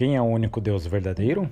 Quem é o único Deus verdadeiro?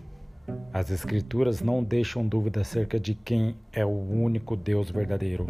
As Escrituras não deixam dúvida acerca de quem é o único Deus verdadeiro.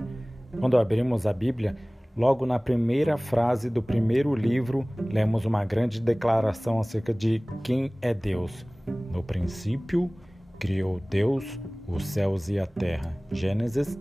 Quando abrimos a Bíblia, logo na primeira frase do primeiro livro, lemos uma grande declaração acerca de quem é Deus. No princípio, criou Deus os céus e a terra. Gênesis,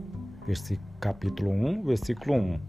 capítulo 1, versículo 1.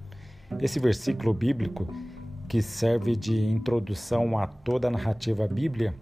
Esse versículo bíblico, que serve de introdução a toda a narrativa bíblia,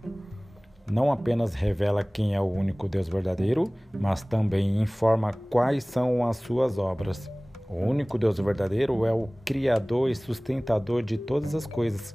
não apenas revela quem é o único Deus verdadeiro, mas também informa quais são as suas obras. O único Deus verdadeiro é o Criador e sustentador de todas as coisas.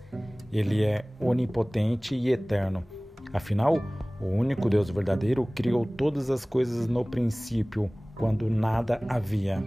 Ele é onipotente e eterno. Afinal, o único Deus verdadeiro criou todas as coisas no princípio, quando nada havia.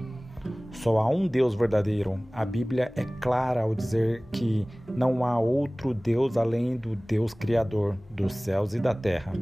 Só há um Deus verdadeiro. A Bíblia é clara ao dizer que não há outro Deus além do Deus Criador dos céus e da terra.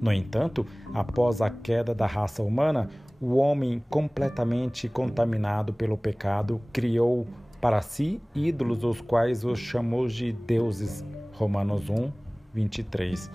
No entanto, após a queda da raça humana, o homem, completamente contaminado pelo pecado, criou para si ídolos, os quais os chamou de deuses. Romanos 1, 23.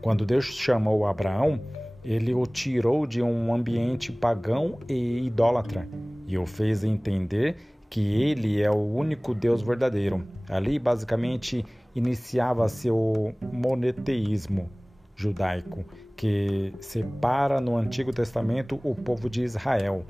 Quando Deus chamou Abraão, ele o tirou de um ambiente pagão e idólatra e o fez entender que ele é o único Deus verdadeiro. Ali, basicamente, iniciava seu monoteísmo judaico, que separa no Antigo Testamento o povo de Israel,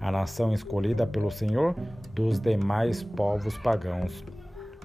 a nação escolhida pelo Senhor, dos demais povos pagãos.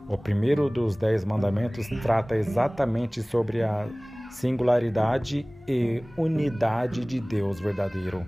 O primeiro dos dez mandamentos trata exatamente sobre a singularidade e unidade de Deus verdadeiro.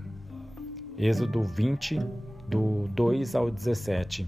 Êxodo 20, do 2 ao 17.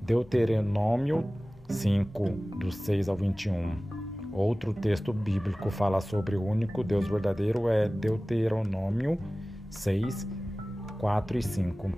Deuteronômio 5, do 6 ao 21. Outro texto bíblico fala sobre o único Deus verdadeiro é Deuteronômio 6, 4 e 5.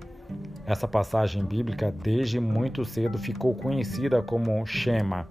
Essa passagem bíblica, desde muito cedo, ficou conhecida como Shema.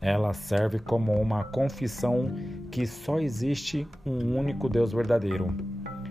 Ela serve como uma confissão que só existe um único Deus verdadeiro.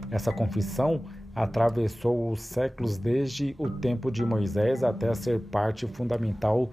Essa confissão atravessou os séculos desde o tempo de Moisés até ser parte fundamental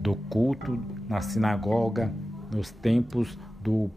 do culto na sinagoga nos tempos do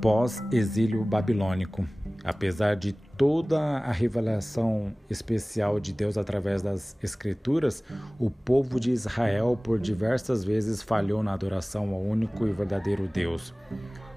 pós-exílio babilônico. Apesar de toda a revelação especial de Deus através das Escrituras, o povo de Israel por diversas vezes falhou na adoração ao único e verdadeiro Deus.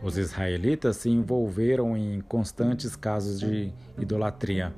Os israelitas se envolveram em constantes casos de idolatria.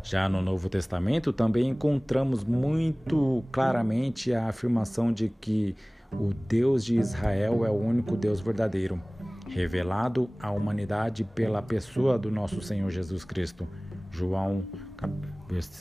Já no Novo Testamento também encontramos muito claramente a afirmação de que o Deus de Israel é o único Deus verdadeiro, revelado à humanidade pela pessoa do nosso Senhor Jesus Cristo. João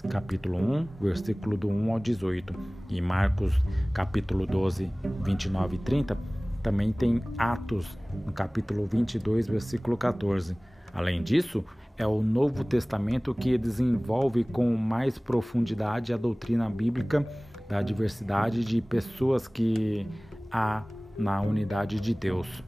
capítulo 1, versículo do 1 ao 18, e Marcos capítulo 12, 29 e 30 também tem Atos, no capítulo 22, versículo 14. Além disso, é o Novo Testamento que desenvolve com mais profundidade a doutrina bíblica da diversidade de pessoas que há na unidade de Deus.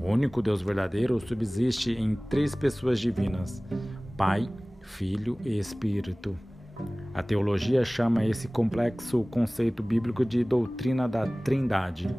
O único Deus verdadeiro subsiste em três pessoas divinas: Pai, Filho e Espírito. A teologia chama esse complexo conceito bíblico de doutrina da Trindade.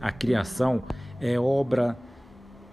A criação é obra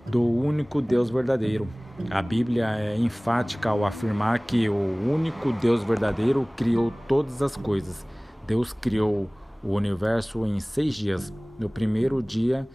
do único Deus verdadeiro. A Bíblia é enfática ao afirmar que o único Deus verdadeiro criou todas as coisas. Deus criou o universo em seis dias. No primeiro dia,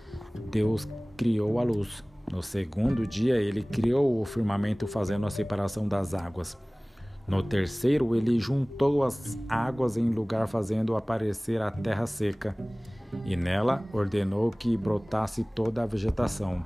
Deus criou a luz. No segundo dia, ele criou o firmamento, fazendo a separação das águas. No terceiro, ele juntou as águas em lugar, fazendo aparecer a terra seca e nela ordenou que brotasse toda a vegetação.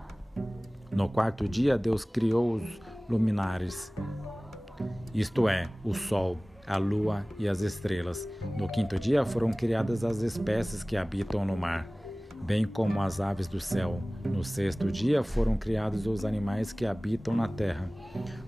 No quarto dia, Deus criou os luminares, isto é, o sol, a lua e as estrelas. No quinto dia foram criadas as espécies que habitam no mar, bem como as aves do céu. No sexto dia foram criados os animais que habitam na terra.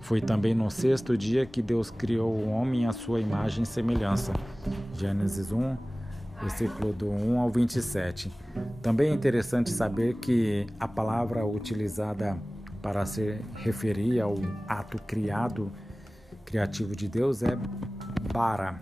Foi também no sexto dia que Deus criou o homem à sua imagem e semelhança. Gênesis 1, versículo do 1 ao 27. Também é interessante saber que a palavra utilizada para se referir ao ato criado, criativo de Deus é bara.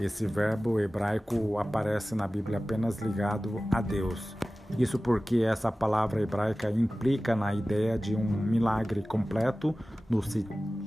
Esse verbo hebraico aparece na Bíblia apenas ligado a Deus. Isso porque essa palavra hebraica implica na ideia de um milagre completo, no,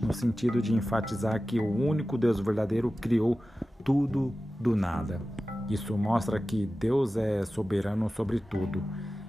no sentido de enfatizar que o único Deus verdadeiro criou tudo do nada. Isso mostra que Deus é soberano sobre tudo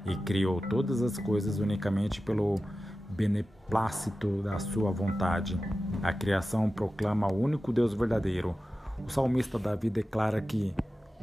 e criou todas as coisas unicamente pelo beneplácito da sua vontade. A criação proclama o único Deus verdadeiro. O salmista Davi declara que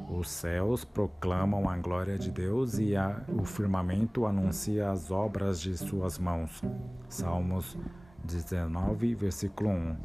os céus proclamam a glória de Deus e a, o firmamento anuncia as obras de suas mãos. Salmos 19, versículo 1.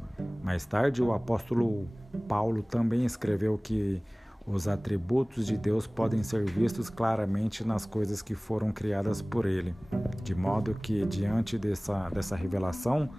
Mais tarde, o apóstolo Paulo também escreveu que os atributos de Deus podem ser vistos claramente nas coisas que foram criadas por Ele, de modo que, diante dessa, dessa revelação,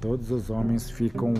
todos os homens ficam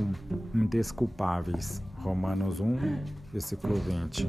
indesculpáveis. Romanos 1, versículo 20.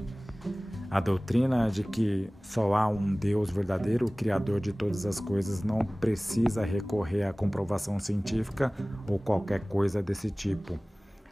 A doutrina de que só há um Deus verdadeiro, Criador de todas as coisas, não precisa recorrer à comprovação científica ou qualquer coisa desse tipo.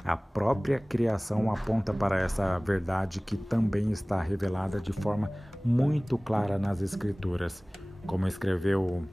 A própria criação aponta para essa verdade que também está revelada de forma muito clara nas Escrituras. Como escreveu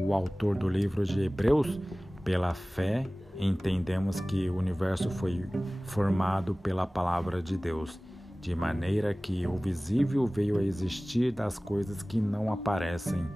o autor do livro de Hebreus, pela fé entendemos que o universo foi formado pela palavra de Deus, de maneira que o visível veio a existir das coisas que não aparecem.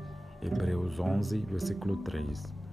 Hebreus 11, versículo 3.